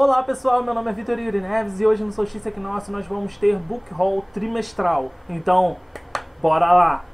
Olá pessoal, meu nome é Vitor Yuri Neves e hoje no Solstício Equinócio nós vamos ter Book Haul trimestral. Então, bora lá!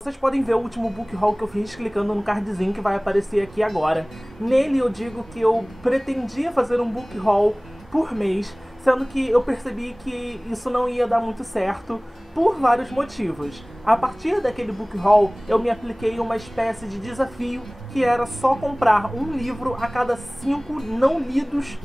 Vocês podem ver o último book haul que eu fiz clicando no cardzinho que vai aparecer aqui agora. Nele eu digo que eu pretendia fazer um book haul por mês, sendo que eu percebi que isso não ia dar muito certo por vários motivos. A partir daquele book haul, eu me apliquei uma espécie de desafio que era só comprar um livro a cada cinco não lidos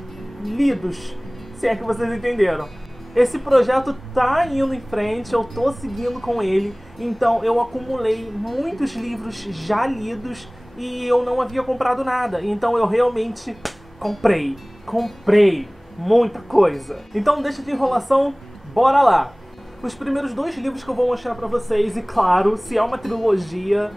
lidos, se é que vocês entenderam. Esse projeto tá indo em frente, eu tô seguindo com ele, então eu acumulei muitos livros já lidos e eu não havia comprado nada, então eu realmente comprei, comprei muita coisa. Então deixa de enrolação, bora lá! Os primeiros dois livros que eu vou mostrar pra vocês, e claro, se é uma trilogia,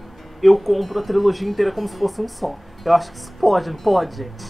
eu compro a trilogia inteira como se fosse um só. Eu acho que isso pode, não pode, gente?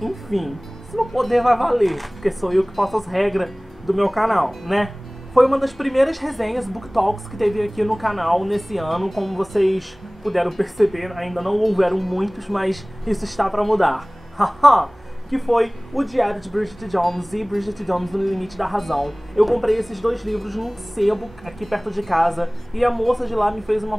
Enfim, se não poder vai valer, porque sou eu que faço as regras do meu canal, né? Foi uma das primeiras resenhas Book Talks que teve aqui no canal nesse ano, como vocês puderam perceber, ainda não houveram muitos, mas isso está para mudar. Haha! Que foi o Diário de Bridget Jones e Bridget Jones no Limite da Razão. Eu comprei esses dois livros num sebo aqui perto de casa e a moça de lá me fez uma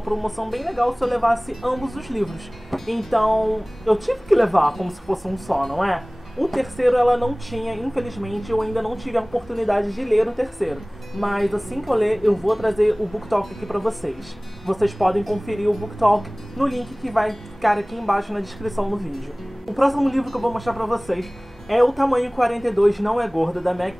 promoção bem legal se eu levasse ambos os livros. Então eu tive que levar como se fosse um só, não é? O terceiro ela não tinha, infelizmente, eu ainda não tive a oportunidade de ler o terceiro. Mas assim que eu ler, eu vou trazer o Book Talk aqui pra vocês. Vocês podem conferir o Book Talk no link que vai ficar aqui embaixo na descrição do vídeo. O próximo livro que eu vou mostrar pra vocês é O Tamanho 42 Não É Gordo, da Meg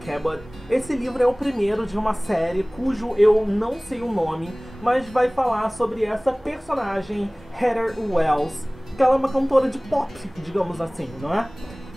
Cabot. Esse livro é o primeiro de uma série cujo eu não sei o nome, mas vai falar sobre essa personagem, Heather Wells, que ela é uma cantora de pop, digamos assim, não é?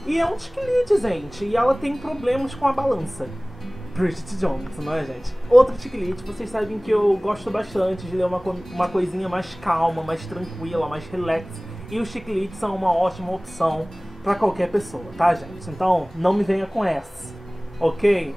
E é um tiquilite, gente. E ela tem problemas com a balança. Bridget Jones, não é, gente? Outro tiquilite, vocês sabem que eu gosto bastante de ler uma, uma coisinha mais calma, mais tranquila, mais relax. E os tiquilites são uma ótima opção para qualquer pessoa, tá, gente? Então, não me venha com essa, ok?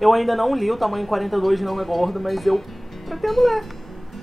Eu ainda não li o tamanho 42 não é gordo, mas eu pretendo ler.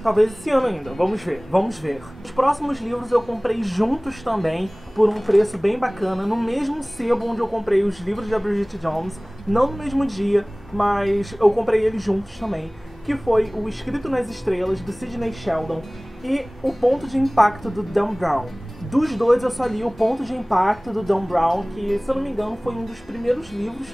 Talvez esse ano ainda, vamos ver, vamos ver. Os próximos livros eu comprei juntos também, por um preço bem bacana, no mesmo sebo onde eu comprei os livros da Bridget Jones, não no mesmo dia, mas eu comprei eles juntos também, que foi o Escrito nas Estrelas, do Sidney Sheldon, e o Ponto de Impacto, do Dan Brown. Dos dois eu só li o Ponto de Impacto, do Dan Brown, que, se eu não me engano, foi um dos primeiros livros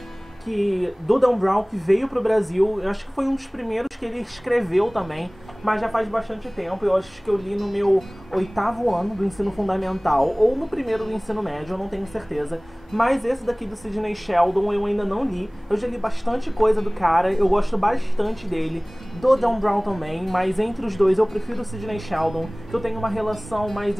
que do Dan Brown que veio para o Brasil. Eu acho que foi um dos primeiros que ele escreveu também mas já faz bastante tempo. Eu acho que eu li no meu oitavo ano do ensino fundamental, ou no primeiro do ensino médio, eu não tenho certeza. Mas esse daqui do Sidney Sheldon eu ainda não li. Eu já li bastante coisa do cara, eu gosto bastante dele, do Dan Brown também, mas entre os dois eu prefiro o Sidney Sheldon, que eu tenho uma relação mais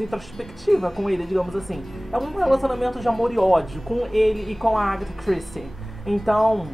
introspectiva com ele, digamos assim. É um relacionamento de amor e ódio com ele e com a Agatha Christie. Então,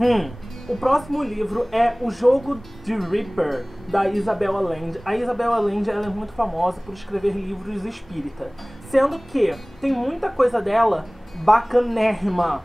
hum, o próximo livro é O Jogo de Reaper, da Isabella Land. A Isabella Land ela é muito famosa por escrever livros espírita, sendo que tem muita coisa dela bacanérrima,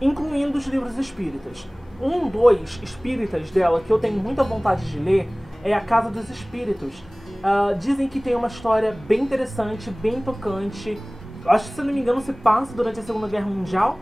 incluindo os livros espíritas. Um dos espíritas dela que eu tenho muita vontade de ler é A Casa dos Espíritos. Uh, dizem que tem uma história bem interessante, bem tocante. Acho que, se não me engano, se passa durante a Segunda Guerra Mundial.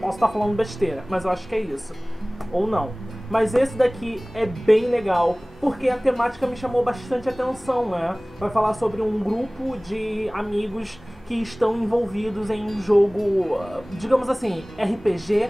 Posso estar falando besteira, mas eu acho que é isso ou não. Mas esse daqui é bem legal, porque a temática me chamou bastante atenção, né? Vai falar sobre um grupo de amigos que estão envolvidos em um jogo, digamos assim, RPG.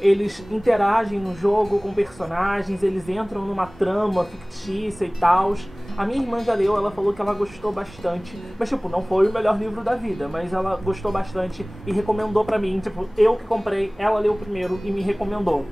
Eles interagem no jogo com personagens, eles entram numa trama fictícia e tal. A minha irmã já leu, ela falou que ela gostou bastante. Mas, tipo, não foi o melhor livro da vida, mas ela gostou bastante e recomendou pra mim. Tipo, eu que comprei, ela leu primeiro e me recomendou.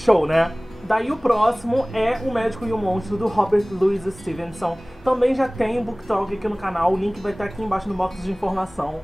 Show, né? Daí o próximo é O Médico e o Monstro, do Robert Louis Stevenson. Também já tem Book Talk aqui no canal, o link vai estar aqui embaixo no box de informação.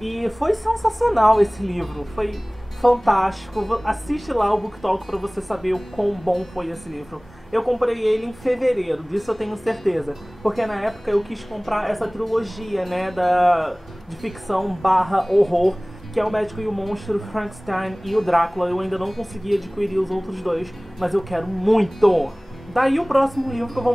E foi sensacional esse livro, foi fantástico. Assiste lá o Book Talk para você saber o quão bom foi esse livro. Eu comprei ele em fevereiro, disso eu tenho certeza. Porque na época eu quis comprar essa trilogia, né, da, de ficção barra horror que é o Médico e o Monstro, Frankenstein e o Drácula. Eu ainda não consegui adquirir os outros dois, mas eu quero muito, Daí o próximo livro que eu vou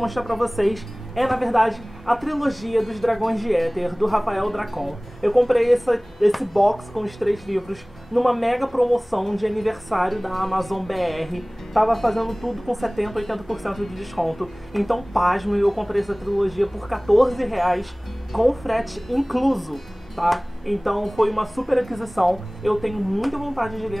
mostrar pra vocês é, na verdade, a trilogia dos Dragões de Éter, do Rafael Dracon. Eu comprei essa, esse box com os três livros numa mega promoção de aniversário da Amazon BR. Tava fazendo tudo com 70%, 80% de desconto. Então, pasmo, eu comprei essa trilogia por 14 reais com frete incluso. Tá? Então foi uma super aquisição. Eu tenho muita vontade de ler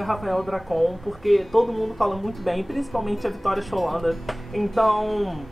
Rafael Dracon, porque todo mundo fala muito bem, principalmente a Vitória Cholanda. Então,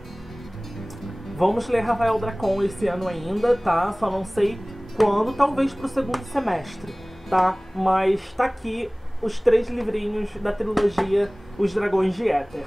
vamos ler Rafael Dracon esse ano ainda, tá? Só não sei quando, talvez pro segundo semestre, tá? Mas tá aqui os três livrinhos da trilogia Os Dragões de Éter.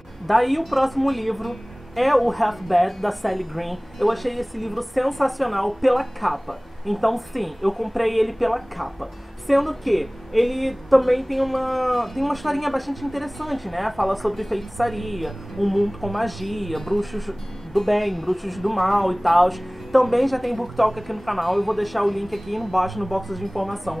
Daí o próximo livro é o Half Bad da Sally Green. Eu achei esse livro sensacional pela capa. Então sim, eu comprei ele pela capa. Sendo que ele também tem uma, tem uma historinha bastante interessante, né? Fala sobre feitiçaria, um mundo com magia, bruxos do bem, bruxos do mal e tal. Também já tem Book Talk aqui no canal, eu vou deixar o link aqui embaixo no box de informação,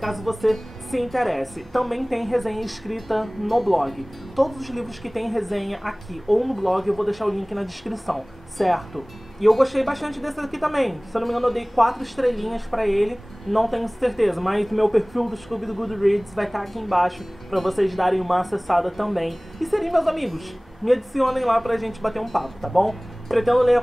caso você se interesse. Também tem resenha escrita no blog. Todos os livros que tem resenha aqui ou no blog eu vou deixar o link na descrição, certo? E eu gostei bastante desse aqui também. Se eu não me engano, eu dei quatro estrelinhas para ele. Não tenho certeza, mas meu perfil do Scooby do Goodreads vai estar aqui embaixo para vocês darem uma acessada também. E serem meus amigos. Me adicionem lá pra gente bater um papo, tá bom? Pretendo ler a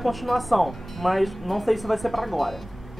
continuação, mas não sei se vai ser para agora.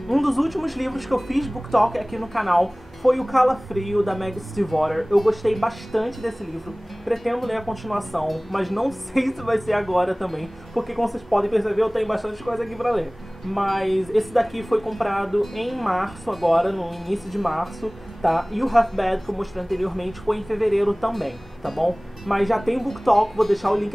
Um dos últimos livros que eu fiz book talk aqui no canal foi o Calafrio, da Meg Stiefvater. Eu gostei bastante desse livro, pretendo ler a continuação, mas não sei se vai ser agora também, porque como vocês podem perceber, eu tenho bastante coisa aqui pra ler. Mas esse daqui foi comprado em março agora, no início de março, tá? E o Half Bad, que eu mostrei anteriormente, foi em fevereiro também, tá bom? Mas já tem Book Talk, vou deixar o link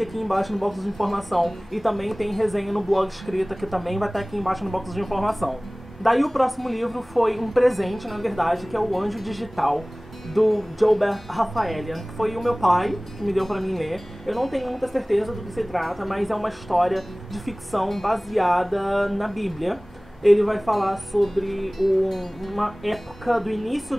aqui embaixo no box de informação. E também tem resenha no blog escrita, que também vai estar aqui embaixo no box de informação. Daí o próximo livro foi um presente, na verdade, que é o Anjo Digital, do Joubert Rafaelian, que foi o meu pai que me deu para mim ler. Eu não tenho muita certeza do que se trata, mas é uma história de ficção baseada na Bíblia. Ele vai falar sobre um, uma época do início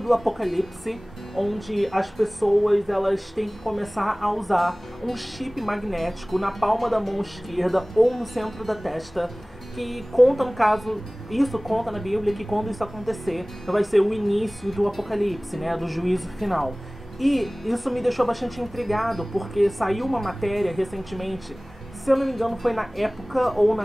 do apocalipse, onde as pessoas elas têm que começar a usar um chip magnético na palma da mão esquerda ou no centro da testa que conta, no caso, isso conta na Bíblia que quando isso acontecer, vai ser o início do apocalipse, né, do juízo final. E isso me deixou bastante intrigado, porque saiu uma matéria recentemente, se eu não me engano foi na Época ou na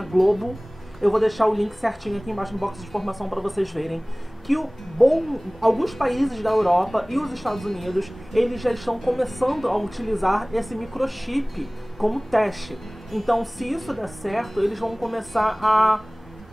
Globo, eu vou deixar o link certinho aqui embaixo no box de informação para vocês verem, que o bom, alguns países da Europa e os Estados Unidos, eles já estão começando a utilizar esse microchip como teste. Então, se isso der certo, eles vão começar a.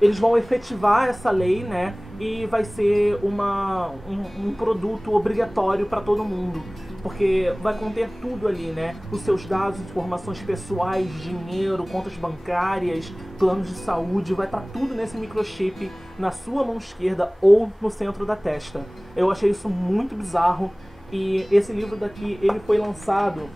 Eles vão efetivar essa lei, né? E vai ser uma, um, um produto obrigatório para todo mundo. Porque vai conter tudo ali, né? Os seus dados, informações pessoais, dinheiro, contas bancárias, planos de saúde, vai estar tudo nesse microchip na sua mão esquerda ou no centro da testa. Eu achei isso muito bizarro. E esse livro daqui, ele foi lançado.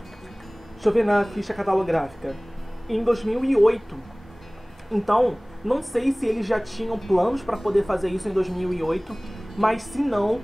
Deixa eu ver na ficha catalográfica em 2008. Então, não sei se eles já tinham planos para poder fazer isso em 2008, mas se não,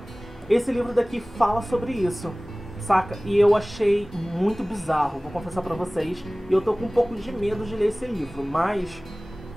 esse livro daqui fala sobre isso, saca? E eu achei muito bizarro, vou confessar para vocês. E eu tô com um pouco de medo de ler esse livro, mas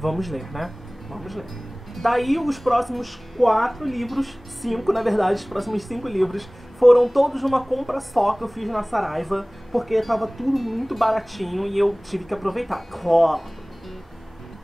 vamos ler, né? Vamos ler. Daí os próximos quatro livros, cinco na verdade, os próximos cinco livros foram todos numa compra só que eu fiz na Saraiva, porque tava tudo muito baratinho e eu tive que aproveitar.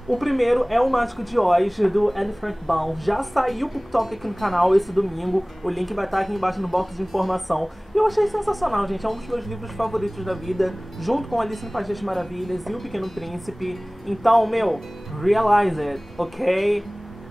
O primeiro é o Mágico de Oz, do Anne Frank Baum. Já saiu o Book Talk aqui no canal esse domingo. O link vai estar aqui embaixo no box de informação. E eu achei sensacional, gente. É um dos meus livros favoritos da vida, junto com Alice em País das Maravilhas e O Pequeno Príncipe. Então, meu, realize it, ok?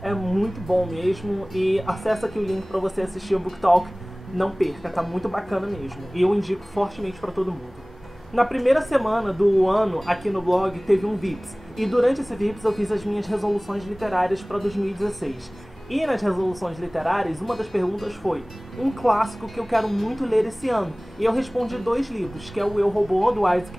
É muito bom mesmo. E acessa aqui o link para você assistir o Book Talk não perca, tá muito bacana mesmo. E eu indico fortemente para todo mundo. Na primeira semana do ano, aqui no blog, teve um VIPS. E durante esse VIPS eu fiz as minhas resoluções literárias para 2016. E nas resoluções literárias, uma das perguntas foi um clássico que eu quero muito ler esse ano. E eu respondi dois livros, que é o Eu Robô, do Isaac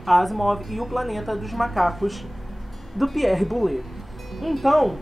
Asimov, e O Planeta dos Macacos, do Pierre Boulet. Então,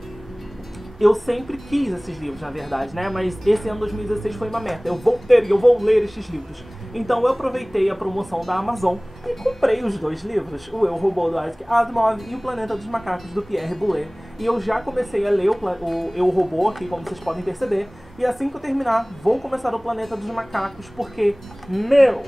eu sempre quis esses livros, na verdade, né? Mas esse ano 2016 foi uma meta. Eu vou ter e eu vou ler estes livros. Então eu aproveitei a promoção da Amazon e comprei os dois livros, o Eu Robô do Isaac Asimov e o Planeta dos Macacos do Pierre Boulet. E eu já comecei a ler o, o Eu Robô aqui, como vocês podem perceber. E assim que eu terminar, vou começar o Planeta dos Macacos, porque, meu,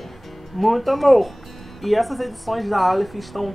muito amor! E essas edições da Aleph estão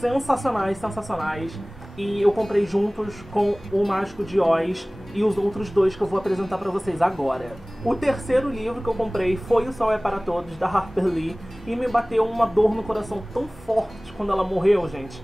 sensacionais, sensacionais. E eu comprei juntos com o Mágico de Oz e os outros dois que eu vou apresentar para vocês agora. O terceiro livro que eu comprei foi O Sol é para Todos, da Harper Lee, e me bateu uma dor no coração tão forte quando ela morreu, gente,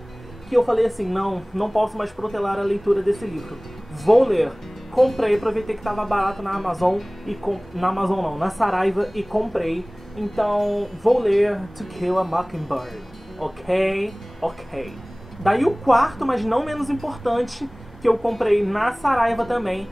que eu falei assim, não, não posso mais protelar a leitura desse livro. Vou ler. Comprei, aproveitei que estava barato na Amazon e com... na Amazon não, na Saraiva e comprei. Então, vou ler To Kill a Mockingbird. OK? OK. Daí o quarto, mas não menos importante, que eu comprei na Saraiva também,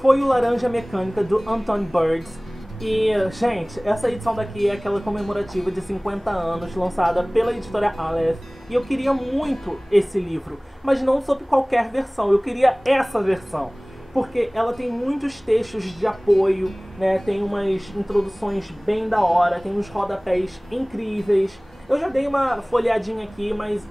foi o Laranja Mecânica do Anton Birds. E, gente, essa edição daqui é aquela comemorativa de 50 anos, lançada pela editora Aleph. E eu queria muito esse livro, mas não sob qualquer versão, eu queria essa versão. Porque ela tem muitos textos de apoio, né? Tem umas introduções bem da hora, tem uns rodapés incríveis. Eu já dei uma folheadinha aqui, mas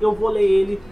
eu vou ler ele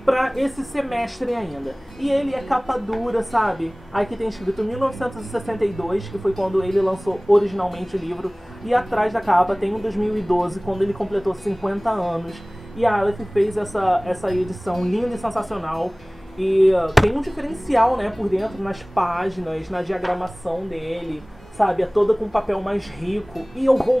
para esse semestre ainda. E ele é capa dura, sabe? Aqui tem escrito 1962, que foi quando ele lançou originalmente o livro, e atrás da capa tem o 2012, quando ele completou 50 anos. E a Aleph fez essa, essa edição linda e sensacional. E tem um diferencial, né, por dentro, nas páginas, na diagramação dele, sabe? É toda com um papel mais rico. E eu vou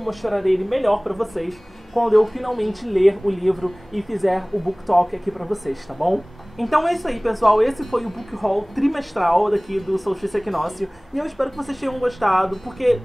mostrar ele melhor para vocês quando eu finalmente ler o livro e fizer o book talk aqui pra vocês, tá bom? Então é isso aí, pessoal. Esse foi o book haul trimestral daqui do Solstício Equinócio. E eu espero que vocês tenham gostado, porque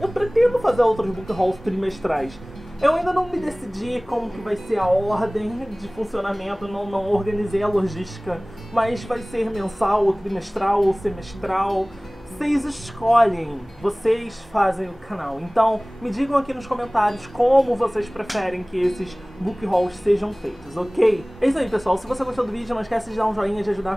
eu pretendo fazer outros book hauls trimestrais. Eu ainda não me decidi como que vai ser a ordem de funcionamento, não, não organizei a logística, mas vai ser mensal, ou trimestral, ou semestral vocês escolhem, vocês fazem o canal. Então, me digam aqui nos comentários como vocês preferem que esses book hauls sejam feitos, ok? É isso aí, pessoal. Se você gostou do vídeo, não esquece de dar um joinha, de ajudar a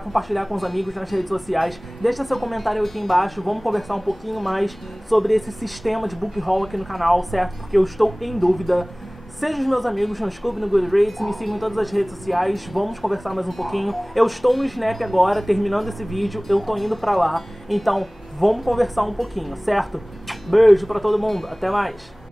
compartilhar com os amigos nas redes sociais. Deixa seu comentário aqui embaixo, vamos conversar um pouquinho mais sobre esse sistema de book haul aqui no canal, certo? Porque eu estou em dúvida. Sejam os meus amigos no Scooby, no Goodreads, me sigam em todas as redes sociais, vamos conversar mais um pouquinho. Eu estou no Snap agora, terminando esse vídeo, eu tô indo pra lá. Então, vamos conversar um pouquinho, certo? Beijo para todo mundo, até mais!